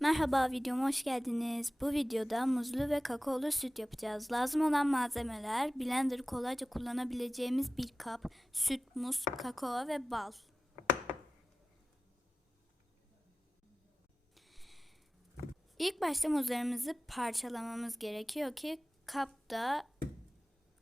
Merhaba videoma hoş geldiniz. Bu videoda muzlu ve kakaolu süt yapacağız. Lazım olan malzemeler blender kolayca kullanabileceğimiz bir kap, süt, muz, kakao ve bal. İlk başta muzlarımızı parçalamamız gerekiyor ki kapta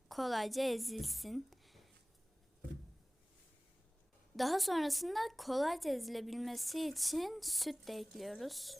kolayca ezilsin. Daha sonrasında kolayca ezilebilmesi için süt de ekliyoruz.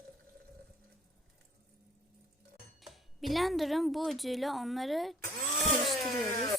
Blender'ın bu ucuyla onları karıştırıyoruz.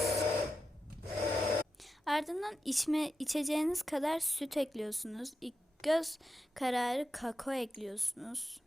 Ardından içme içeceğiniz kadar süt ekliyorsunuz. İlk göz kararı kakao ekliyorsunuz.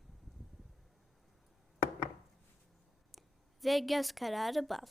Ve göz kararı bal.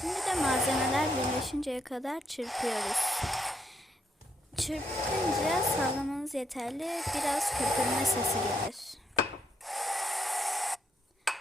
Şimdi de malzemeler birleşinceye kadar çırpıyoruz. Çırpınca sallamanız yeterli. Biraz köpürme sesi gelir.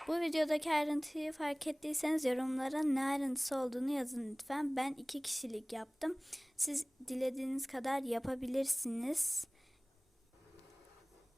Bu videodaki ayrıntıyı fark ettiyseniz yorumlara ne ayrıntısı olduğunu yazın lütfen. Ben iki kişilik yaptım. Siz dilediğiniz kadar yapabilirsiniz.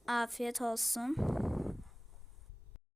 Afiyet olsun.